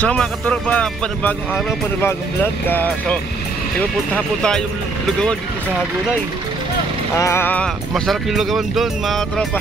So mga katropa, panibagong araw, panibagong vlog. Uh, so, ipupunta po tayong lugawan dito sa Hagunay. Ah, masarap yung lugawan doon mga katropa.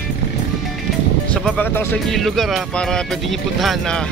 So papakita ko sa inyo yung lugar ha, para pwede niyo puntahan na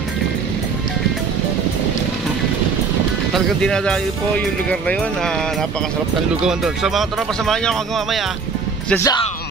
talagang dinadayo po yung lugar na yun. Ah, napakasarap ng lugawan doon. So mga katropa, samahan niyo ako hanggang mamaya. Zazam!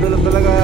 Doon talaga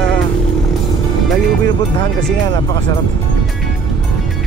lagi ko pinupuntahan kasi nga napakasarap.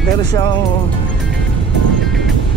Meron siyang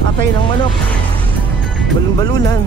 atay ng manok, balon-balunan,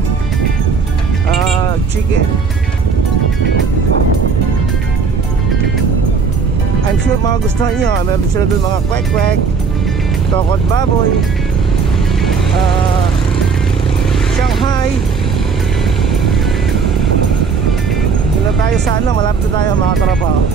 ah chicken. I'm sure mga gusto niyo, ah, meron sila doon mga kwek-kwek, tokot baboy, ah Shanghai. Sila tayo sa ano, malapit na tayo mga tropa. oh.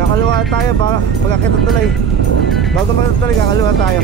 Kakaliwa tayo ba, pagkakit ng tulay. Bago makita tulay, kakaliwa tayo.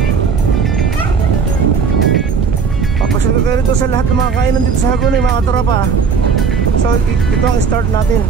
Papasyal ko kayo sa lahat ng mga kainan dito sa Hagunay mga katropa So ito ang start natin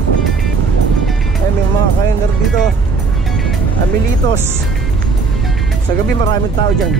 Ay may mga kainan dito Amilitos Sa gabi maraming tao dyan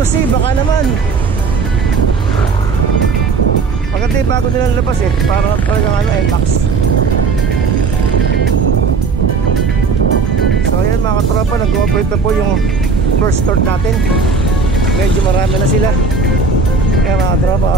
Rusi baka naman Pagkati bago nilang labas eh Para talagang ano eh max So ayan mga katropa, nag-cooperate na po yung first start natin. Medyo marami na sila. Kaya mga katropa,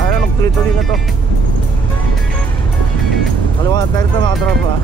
sana magtuloy-tuloy na to. Kaliwangan tayo rito mga katropa.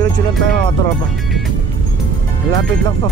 Dire-diretso lang tayo mga tropa. Lapit lang to.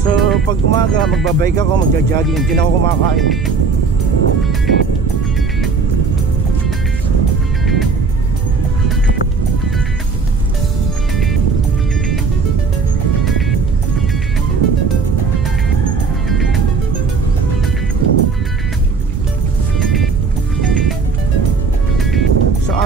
So pag umaga magbabike ako, magja-jogging, hindi na ako kumakain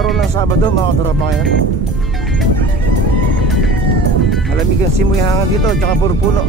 araw ng Sabado mga katropa yan Malamig ang simoy hangin dito Tsaka puro puno.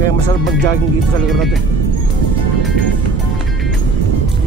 Kaya masarap mag-jogging dito sa lugar natin.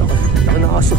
Laki, laki ng aso.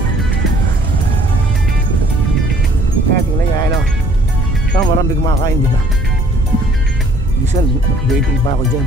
Kaya tingnan niya ano oh, Marami kumakain dito Minsan waiting pa ako dyan.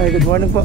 Ay, good morning po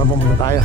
Mga katropa muna tayo.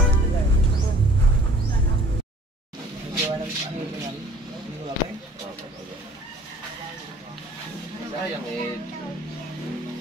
Sayang eh.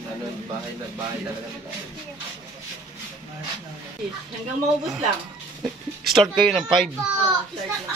Ano, bahay na bahay talaga. Hanggang maubos lang. Start kayo ng 5.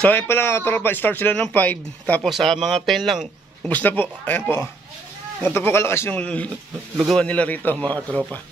So, ayun pala mga katropa, start sila ng 5. Tapos, sa mga 10 lang. Ubus na po. Ayan po. Ganito po kalakas yung lugawan nila rito, mga katropa.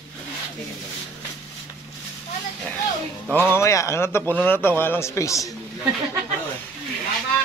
Oo, mamaya. Ano to? Puno na to. Walang space.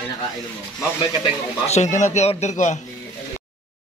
Ay, nakainom mo. May kateng ko ba? So, ito natin order ko ah.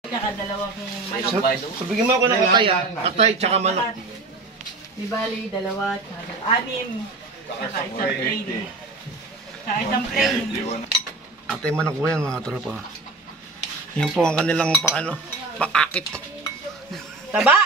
tsaka dalawang manok. So, bigyan mo ako ng katay ah. Katay tsaka manok. Di bali, dalawa, tsaka anim. Tsaka isang plain. Tsaka isang plain. Katay manok po yan mga tropa. Yan po ang kanilang pang ano, pang-akit. Taba!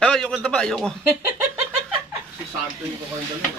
Ay, ayoko na ba?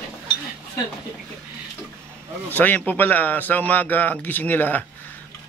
Ayoko. So yan po pala, ah, sa umaga ang gising nila,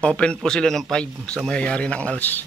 open po sila ng 5 sa mayayari ng alas.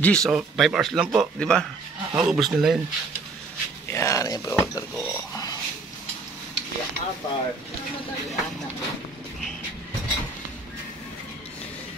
G, so 5 hours lang po, di ba? Maubos nila yun. Yan, yan po yung order ko.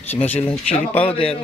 So meron silang chili powder,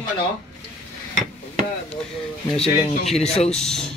meron silang chili sauce,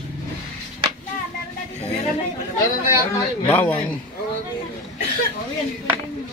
Meron na yata yun. bawang,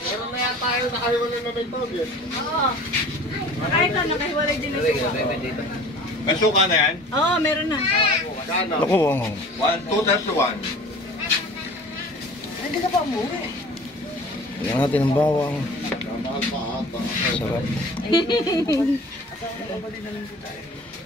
Meron na yata yun. Nakahiwalay na may tawag yun. Oo. Kahit ano, nakahiwalay din yung suka. May suka na yan? Oo, meron na. Kano? Naku, oh. One, two times one. Hindi ka pa umuwi. Lagyan natin ng bawang. Mahal pa ata. Sarap.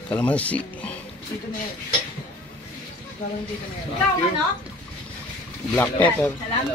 Kalamansi. Ikaw, ano? Black pepper. Salam.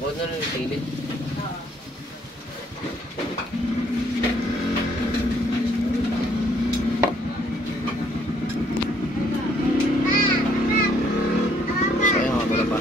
Huwag na lang yung tilit. So, ayun mga kalapa.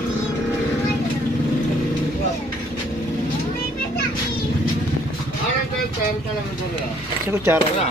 Ano tayo? Pero talaga ito nila. Sa kutsara na.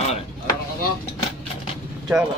Ano ka ba? Kutsara.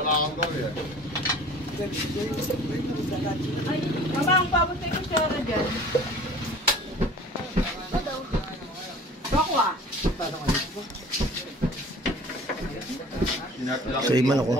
Mama, ang pabot kay kutsara dyan. Bakwa. Sa iman ako.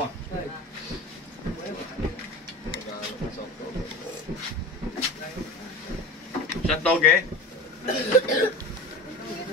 Saan tawag eh?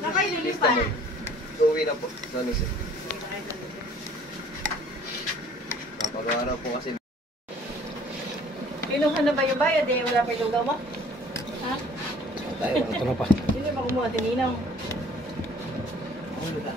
Nakaililipan. Uwi na po. Sa ano siya? Napag-araw po kasi. Kinuha na ba yung bayad eh? Wala pa yung lugaw mo? Ha? Tayo. Ito na pa. Hindi pa kumuha, tininaw. Wait pa.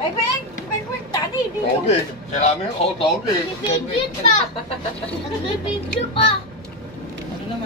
Ay, wait! Wait, wait! Daddy! di- Tawag eh. Sinabi ko, oh, tawag eh. Nag-video ka. Nag-video ka.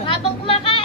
Habang kumakain.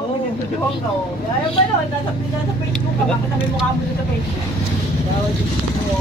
Oo, oh, binibidyohan ka oh. Ayaw ba nun? Nasa, nasa Facebook ka. Bakit namin mukha mo dun sa Facebook?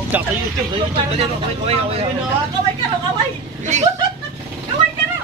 Tsaka sa YouTube. Sa YouTube. Dali ro. Kaway, kaway, kaway. Ano? Kaway ka rin, kaway! Kaway ka rin!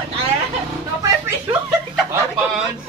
Kaway Facebook! Mo, pants.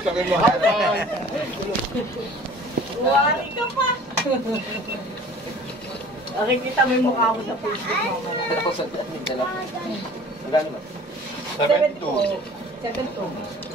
Wari ka pa! Nakikita mo yung mukha mo sa Facebook mamaya. Ako sa dala. Magkano ba? 72. 72.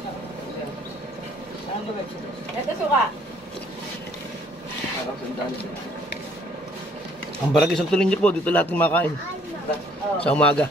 Ito suka. Sa. Ang barangay Santo Niño po, dito lahat kumakain. Oh. Sa umaga.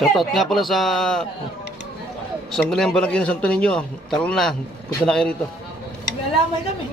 Shoutout nga pala sa Santo Niño, barangay ng Santo Niño. Tara na, punta na kayo rito. Lalaman kami.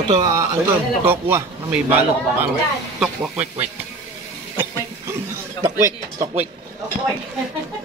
Ito, ah, ano to, tokwa na may balot. Parang tokwa, kwek, kwek. Takwek, takwek. Okay.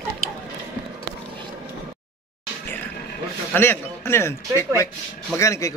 Ano yan? Ano yan? Kwek. Magkano kwek?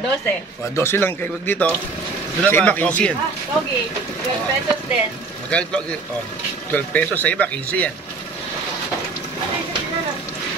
12. O, 12 lang kwek dito. Sa iba, 15 yan. Ah, Togi. 12 pesos din. Magkano ito? Oh, 12 pesos sa iba, 15 yan.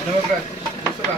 Ano ba, Brad? Gusto ba?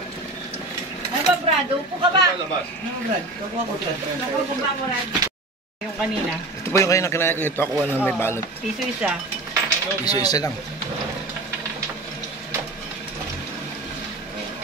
Ano ba, Brad? Upo ka ba? Labas. Nakuha ko ba mo, Brad? Yung kanina. Ito po yung kayo na kinain ko. Ito ako na may balot. Piso isa. Isa-isa lang.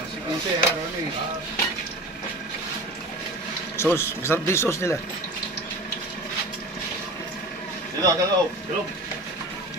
Si Quince, ano eh. Sauce. Masarap din sauce nila. Dito, dito. Dito.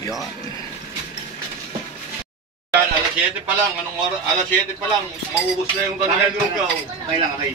Yan. Yan, alas 7 pa lang. Anong oras? Alas 7 pa lang. Maubos na yung kanilang lugaw. Okay lang, okay.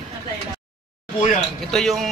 Po yan. Ito yung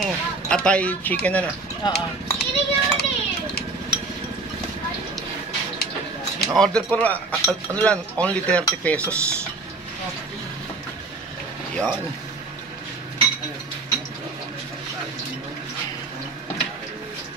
atay chicken na na. Oo. Order ko, ano lang, only 30 pesos. Yan.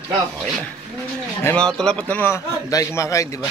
Okay na. May mga tulapat na mga, dahil kumakain, di ba?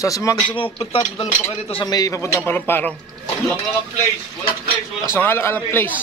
So sa mga gusto mo punta, punta lang po kayo dito sa may papuntang parong-parong. Walang mga place. Walang place. Walang So nga lang alam place.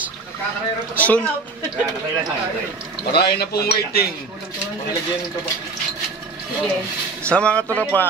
Soon, Marami na pong waiting. Sige. sa mga tropa, ba?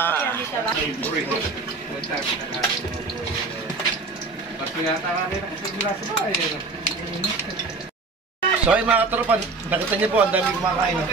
So ay mga katropa, nakita niyo po, ang dami kumakain. No?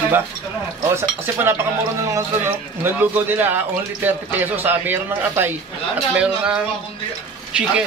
Diba? O, sa, kasi po napakamura na ng ano, no? naglugaw nila, ah, only 30 pesos. Ah, mayroon ng atay at mayroon ng chicken.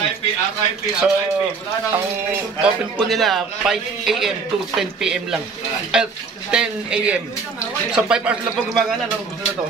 So, ang open po nila 5 a.m. to 10 p.m. lang. Eh, 10 a.m. So, 5 hours lang po gumagana. Ano na to?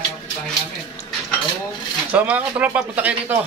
So, mga katropa, punta kayo dito.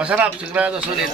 Masarap, sigurado, sulit.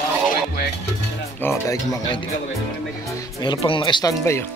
Oo, oh, dahil kumakain dito. Meron pang naka-standby, oh.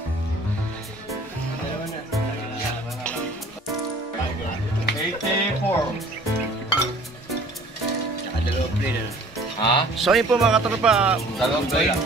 Ha? So ayun po mga katropa,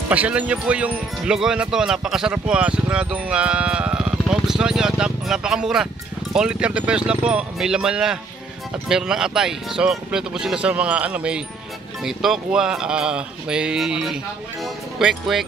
pasyalan nyo po yung logo na to, napakasarap po ha, siguradong uh, magugustuhan nyo at nap- napakamura. Only 30 pesos lang po, may laman na at meron ng atay. So kompleto po sila sa mga ano, may may tokwa, ah, may kwek-kwek,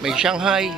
may Shanghai,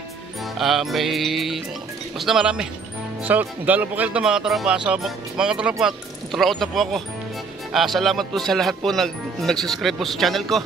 ah, may basta marami. So dalo po kayo dito mga tropa. So mga tropa, throughout na po ako. Ah, salamat po sa lahat po nag nag-subscribe po sa channel ko.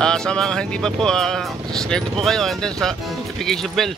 Ah, sa mga hindi pa po, ah, subscribe po kayo and then sa notification bell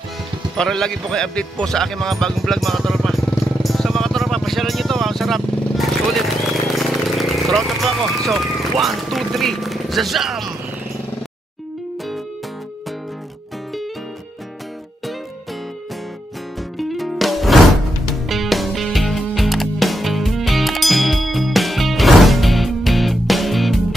para lagi po kayo update po sa aking mga bagong vlog mga tropa. Sa mga tropa, pasyalan nyo to, ang sarap. Sulit. Proud na po ako. So, 1, 2, 3, zazam!